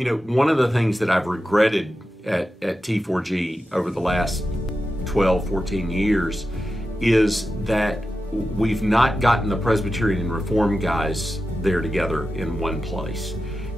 You know, one of the things that I've regretted at, at T4G over the last 12, 14 years is that we've not gotten the Presbyterian and Reform guys there together in one place.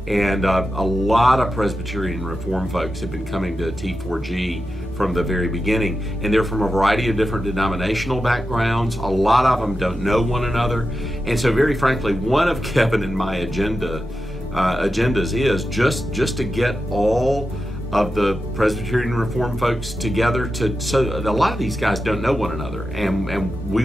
And uh, a lot of Presbyterian and Reform folks have been coming to T4G from the very beginning, and they're from a variety of different denominational backgrounds. A lot of them don't know one another, and so very frankly, one of Kevin and my agenda uh, agendas is just just to get all of the Presbyterian Reform folks together to so a lot of these guys don't know one another, and and we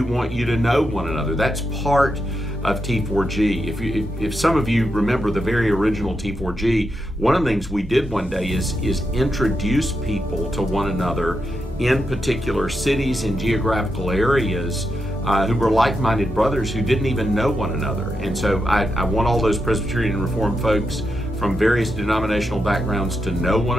want you to know one another. That's part of T4G. If, you, if, if, some of you remember the very original T4G, one of the things we did one day is, is introduce people to one another in particular cities and geographical areas uh, who were like minded brothers who didn't even know one another. And so I, I want all those Presbyterian and Reformed folks from various denominational backgrounds to know one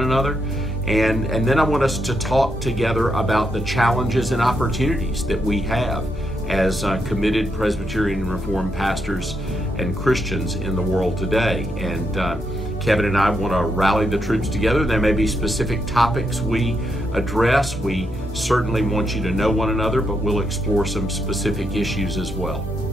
another. And, and then I want us to talk together about the challenges and opportunities that we have as uh, committed Presbyterian and Reformed pastors and Christians in the world today. And uh, Kevin and I want to rally the troops together. There may be specific topics we address. We certainly want you to know one another, but we'll explore some specific issues as well.